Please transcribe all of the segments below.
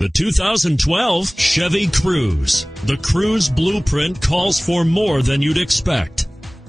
The 2012 Chevy Cruze. The Cruze blueprint calls for more than you'd expect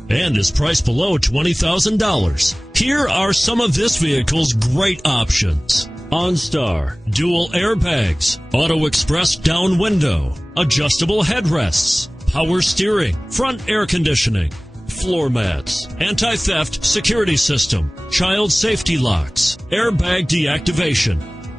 and is priced below $20,000. Here are some of this vehicle's great options. OnStar, dual airbags, auto express down window, adjustable headrests, power steering, front air conditioning, floor mats, anti-theft security system, child safety locks, airbag deactivation.